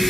Hey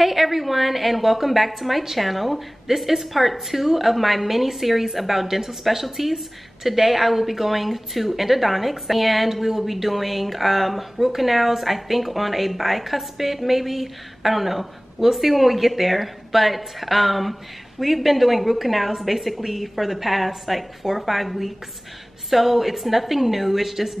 everyone and welcome back to my channel. This is part two of my mini series about dental specialties. Today I will be going to endodontics and we will be doing um, root canals, I think on a bicuspid maybe, I don't know. We'll see when we get there, but um, we've been doing root canals basically for the past like four or five weeks. So it's nothing new it's just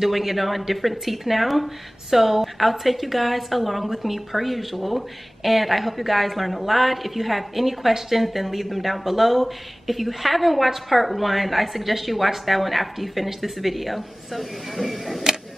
doing it on different teeth now. So i'll take you guys along with me per usual and i hope you guys learn a lot. If you have any questions then leave them down below. If you haven't watched part one i suggest you watch that one after you finish this video. So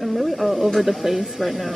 i'm really all over the place right now.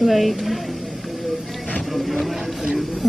Like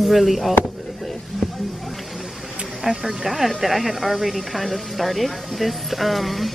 really all over the place I forgot that I had already kind of started this um,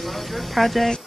project.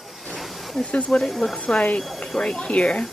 This is what it looks like right here.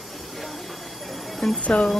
And so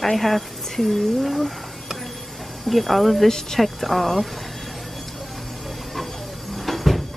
I have to get all of this checked off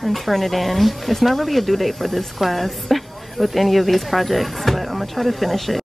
and turn it in. It's not really a due date for this class with any of these projects, but I'm gonna try to finish it.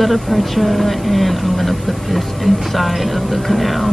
Is gutta percha and I'm gonna put this inside of the canal.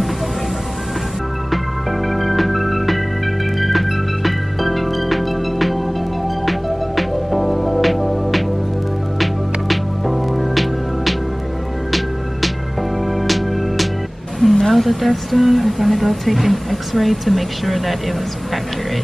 Now that that's done, I'm gonna go take an x-ray to make sure that it was accurate.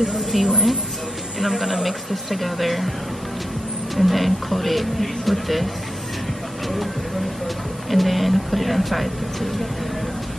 Is sealant and I'm gonna mix this together and then coat it with this and then put it inside the tube.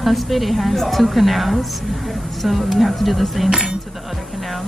Bicuspid, it has two canals. So you have to do the same thing to the other canal.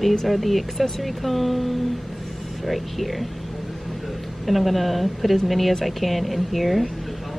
These are the accessory cones right here and I'm gonna put as many as I can in here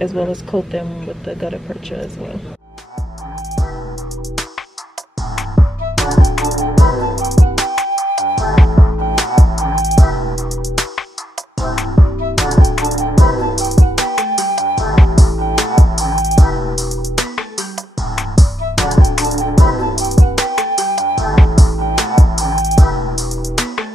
as well as coat them with the gutta percha as well.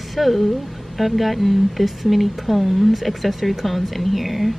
So, I've gotten this many cones, accessory cones in here.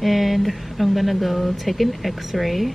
And I'm gonna go take an x-ray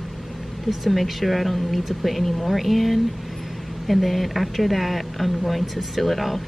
just to make sure I don't need to put any more in. And then after that, I'm going to seal it off.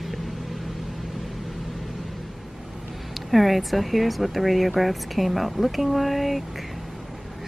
All right, so here's what the radiographs came out looking like.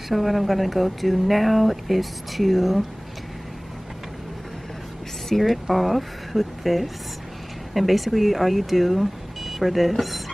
So what I'm gonna go do now is to sear it off with this. And basically all you do for this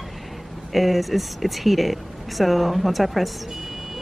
is it's, it's heated. So once I press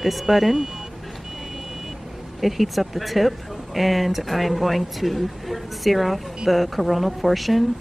this button, it heats up the tip and I'm going to sear off the coronal portion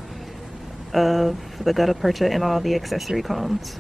of the gutta percha and all the accessory cones.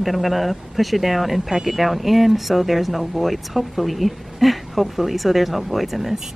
Then I'm gonna push it down and pack it down in so there's no voids, hopefully, hopefully, so there's no voids in this.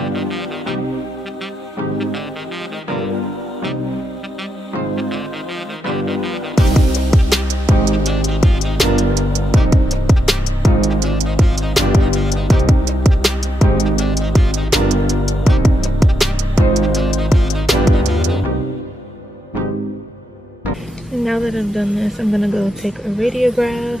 That I've done this, I'm gonna go take a radiograph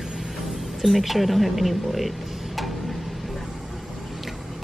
to make sure I don't have any voids.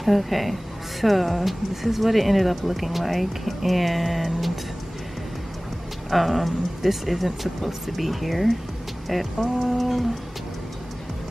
Okay, so this is what it ended up looking like and um, this isn't supposed to be here at all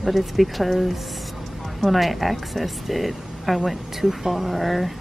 but it's because when I accessed it I went too far.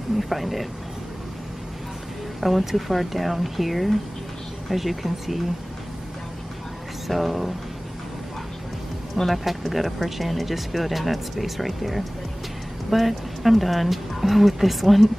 Let me find it. I went too far down here as you can see. So when I packed the gutta percha in it just filled in that space right there. But I'm done with this one.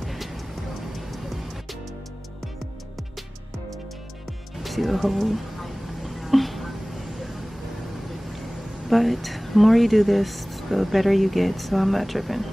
See the hole? But more you do this the better you get so I'm not tripping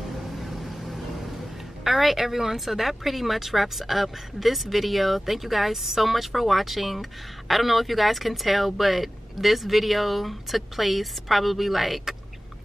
all right everyone so that pretty much wraps up this video. Thank you guys so much for watching. I don't know if you guys can tell but this video took place probably like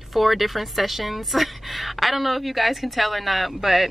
four different sessions. I don't know if you guys can tell or not but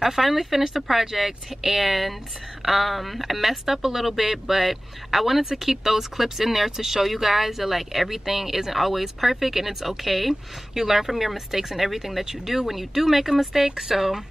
i finally finished the project and um, i messed up a little bit but i wanted to keep those clips in there to show you guys that like everything isn't always perfect and it's okay. You learn from your mistakes and everything that you do when you do make a mistake so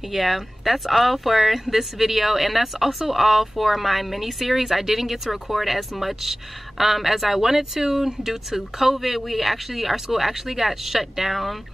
yeah that's all for this video and that's also all for my mini series i didn't get to record as much um, as i wanted to due to covid. We actually our school actually got shut down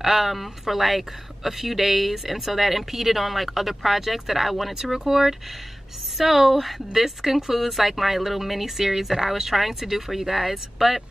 um, for like a few days and so that impeded on like other projects that i wanted to record. So this concludes like my little mini series that i was trying to do for you guys but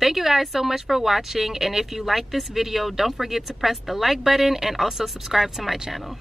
Thank you guys so much for watching and if you like this video don't forget to press the like button and also subscribe to my channel.